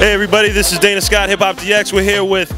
Hey everybody, this is Dana Scott, Hip Hop DX. We're here with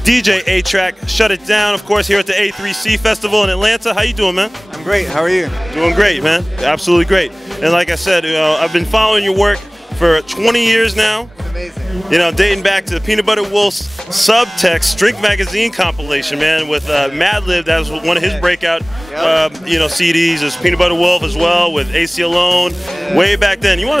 DJ A-Trak, Shut It Down, of course, here at the A3C Festival in Atlanta. How you doing, man? I'm great. How are you? Doing great, man. Absolutely great. And like I said, you know, I've been following your work for 20 years now. Amazing. You know, dating back to the Peanut Butter Wolf's Subtext Strength Magazine compilation, man, with uh, Madlib. That was one of his breakout, um, you know, CDs. There's Peanut Butter Wolf as well with Aceyalone, way back then. You want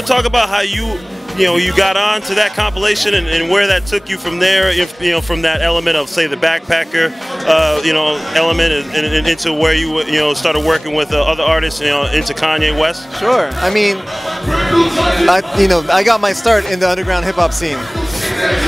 to talk about how you you know you got on to that compilation and, and, where that took you from there if you know from that element of say the backpacker uh, you know element and, and, into where you you know started working with uh, other artists you know into Kanye West sure I mean I you know I got my start in the underground hip hop scene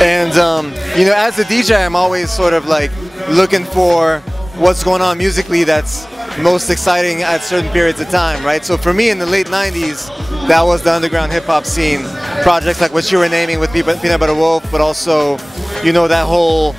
and um, you know as a DJ I'm always sort of like looking for what's going on musically that's most exciting at certain periods of time, right? So for me in the late 90s, that was the underground hip hop scene. Projects like what you were naming with Peanut Butter Wolf, but also, you know, that whole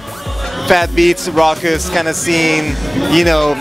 Fat Beats, Rawkus kind of scene. You know,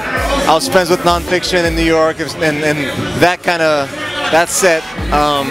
I was friends with Non Phixion in New York, and, and that kind of that set. Um,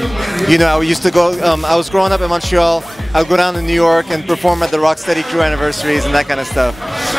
you know, I used to go. Um, I was growing up in Montreal. I would go down to New York and perform at the Rocksteady Crew anniversaries and that kind of stuff.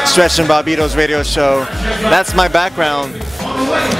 Stretch and Bobbito's radio show. That's my background.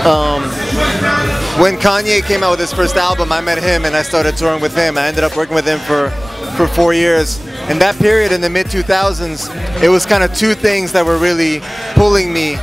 Um, when Kanye came out with his first album, I met him and I started touring with him. I ended up working with him for for four years. In that period, in the mid 2000s, it was kind of two things that were really pulling me.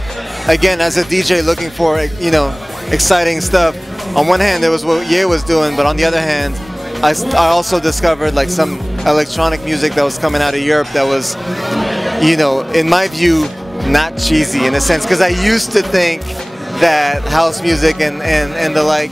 Again, as a DJ, looking for you know exciting stuff. On one hand, there was what Ye was doing, but on the other hand, I, I also discovered like some electronic music that was coming out of Europe that was, you know, in my view, not cheesy in a sense. Because I used to think that house music and, and, and the like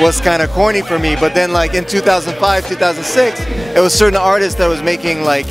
was kind of corny for me. But then like in 2005, 2006, it was certain artists that was making like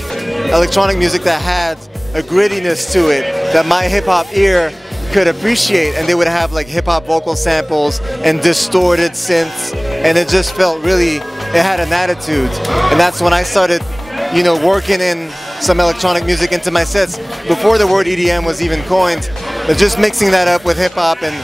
electronic music that had a grittiness to it that my hip hop ear could appreciate and they would have like hip hop vocal samples and distorted synths and it just felt really it had an attitude. And that's when I started, you know, working in some electronic music into my sets before the word EDM was even coined. But just mixing that up with hip hop and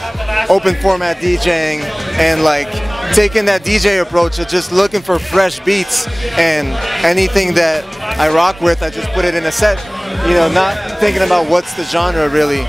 open format DJing and like taking that DJ approach of just looking for fresh beats and anything that I rock with, I just put it in a set. You know, not thinking about what's the genre really.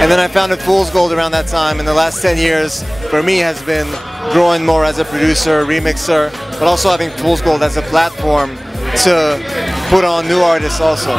And then I founded Fool's Gold around that time. And the last 10 years for me has been growing more as a producer, remixer, but also having Fool's Gold as a platform to put on new artists also.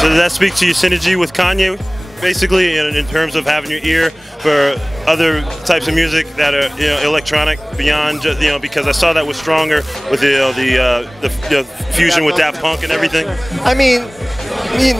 So does that speak to your synergy with Kanye? Basically in, in, terms of having your ear for other types of music that are you know electronic beyond just you know because I saw that was stronger with the you know, the, uh, the, the fusion with Daft Punk and everything. I mean, I mean,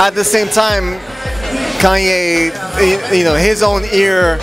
at the same time, Kanye, you know, his own ear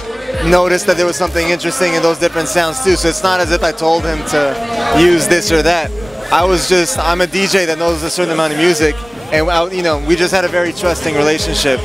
noticed that there was something interesting in those different sounds too. So it's not as if I told him to use this or that. I was just, I'm a DJ that knows a certain amount of music and I, you know we just had a very trusting relationship.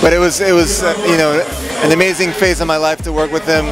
But it was it was uh, you know an amazing phase of my life to work with him.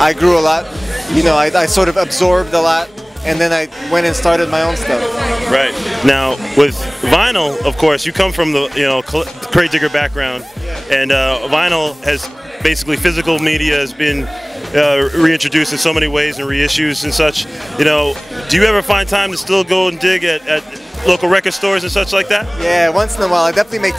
I grew a lot. You know, I, I sort of absorbed a lot, and then I went and started my own stuff. Right now with vinyl, of course, you come from the you know crate digger background, and uh, vinyl has basically physical media has been uh, reintroduced in so many ways and reissues and such. You know, do you ever find time to still go and dig at, at local record stores and such like that? Yeah, once in a while. I definitely make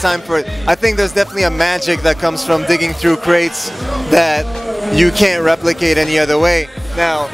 time for it. I think there's definitely a magic that comes from digging through crates that you can't replicate any other way. Now,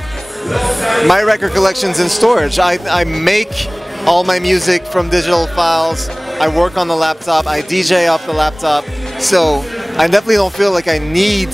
my record collection's in storage. I, I make all my music from digital files. I work on the laptop. I DJ off the laptop. So I definitely don't feel like I need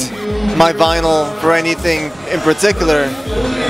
my vinyl for anything in particular.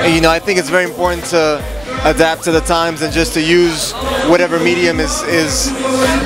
You know, I think it's very important to adapt to the times and just to use whatever medium is is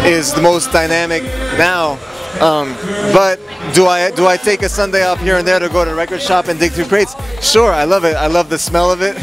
is the most dynamic now. Um, but do I do I take a Sunday off here and there to go to a record shop and dig through crates? Sure, I love it. I love the smell of it,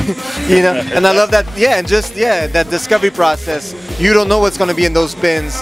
you know, and I love that. Yeah, and just yeah, that discovery process. You don't know what's going to be in those bins.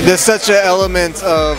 There's such an element of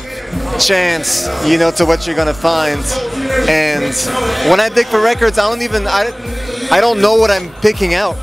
chance, you know, to what you're going to find. And when I dig for records, I don't even I I don't know what I'm picking out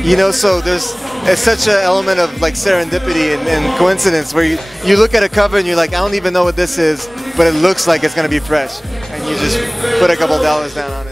you know? So there's it's such an element of like serendipity and, and, coincidence where you, you look at a cover and you're like i don't even know what this is but it looks like it's to be fresh. And you just put a couple dollars down on it